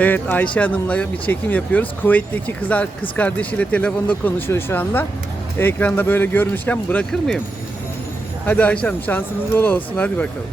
Evet Ayşe Hanım'la bir çekim yapıyoruz. Kuveyt'teki kız, kız kardeşiyle telefonda konuşuyor şu anda. Ekranda böyle görmüşken bırakır mıyım? Hadi Ayşe Hanım şansınız bol olsun hadi bakalım.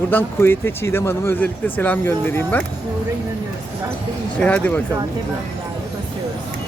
Buradan Kuveyt'e Çiğdem Hanım'a özellikle selam göndereyim bak. Nur'a inanıyoruz. E, hadi bakalım.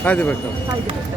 Hadi bakalım. Haydi bakalım.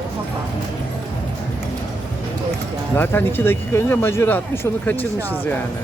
Zaten iki dakika önce majör atmış onu kaçırmışız İnşallah. yani.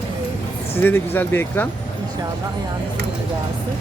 Size de güzel bir ekran. İnşallah ayağınızın rızası.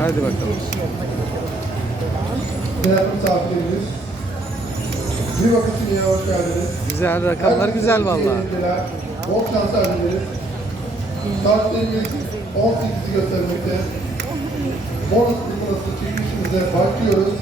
Hadi bakalım. Değerli misafirlerimiz, bir vakit yine hoş geldiniz. Güzel rakamlar güzel eğlenceler, Bol şanslar dileriz. Saatlerimiz 18'i göstermekte. Bonus numarası çekilişimize başlıyoruz.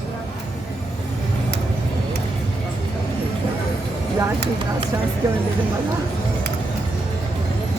Belki biraz şans gönderin bana.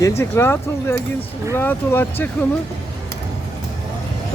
Gelecek rahat ol ya genç. Rahat ol atacak onu.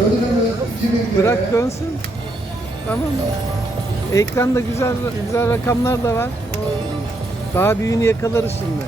Ödülümüz 2000 lira. Bırak dönsün. Tamam mı? Ekranda güzel güzel rakamlar da var. Daha büyüğünü yakalarız şimdi.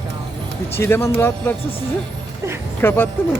Bir Çiğdem Hanım rahat bıraksa sizi. Kapattı mı?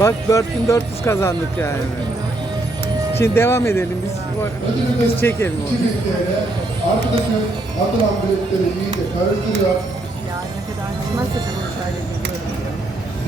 Bak 4400 kazandık yani. Şimdi devam edelim biz. Biz çekelim onu. 2000 TL. Arkadaşım atılan biletleri iyice karıştırıyor. Ya ne kadar müsaade ediyorum.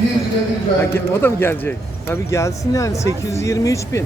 Bir güne bir Ha, ge- O da mı gelecek? Tabii gelsin yani 823 bin.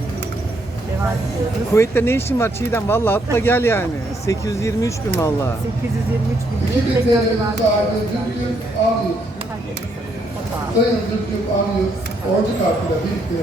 Devam ediyoruz. Kuveyt'te ne işin var Çiğdem? Vallahi atla gel yani. 823 bin vallahi. 823 bin. 2000 Tekrar TL'nin devam sahibi ediyoruz. Zülküf Alyut. Hadi bakalım. Hoppa. Sayın Zülküf Alyut, oyuncu kartıyla birlikte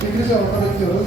çekiliş alanına bekliyoruz.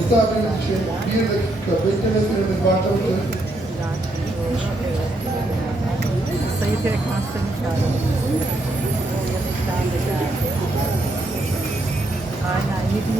Misafirimiz için bir dakika bekleme süremiz başlamıştır. Sayı frekanslarını çağırıyoruz.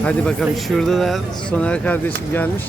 Hadi bakalım şurada da Soner kardeşim gelmiş.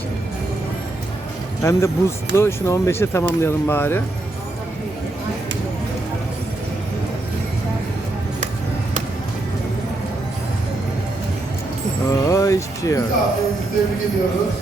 Hem de boostlu. Şunu 15'e tamamlayalım bari. Oo hiçbir şey yok. Misafirimizi tebrik ediyoruz.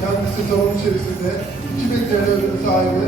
Kendisi salon içerisinde 2000 TL ödülü sahibi.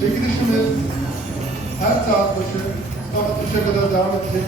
Çekilişimiz her saat başı saat 3'e kadar devam edecek.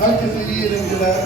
Herkese iyi eğlenceler,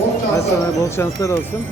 bol şanslar. sana bol şanslar olsun.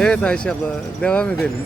Evet Ayşe abla devam edelim.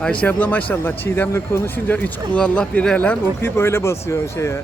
Ayşe abla maşallah Çiğdem'le konuşunca üç kul Allah bir elem okuyup öyle basıyor şeye.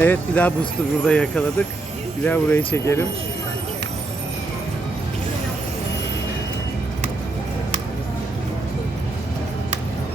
Evet bir daha booster burada yakaladık. Bir daha burayı çekelim.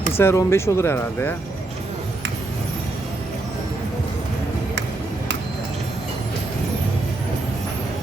Bu sefer 15 olur herhalde ya.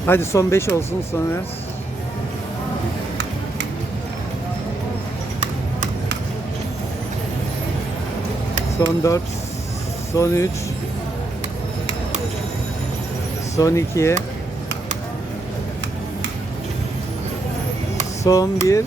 Hadi son 5 olsun sonra. Son 4, son 3, Son 2. Son 1.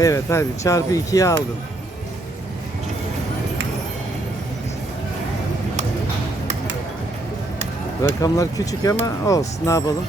Evet hadi çarpı 2'yi aldım. Rakamlar küçük ama olsun ne yapalım.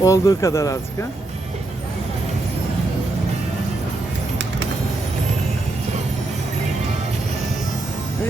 Olduğu kadar artık ha.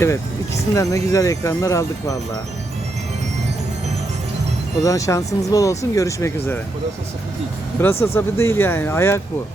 Evet, ikisinden de güzel ekranlar aldık vallahi. O zaman şansınız bol olsun. Görüşmek üzere. Burası sıfır değil. Pırasa sapı değil yani. Ayak bu.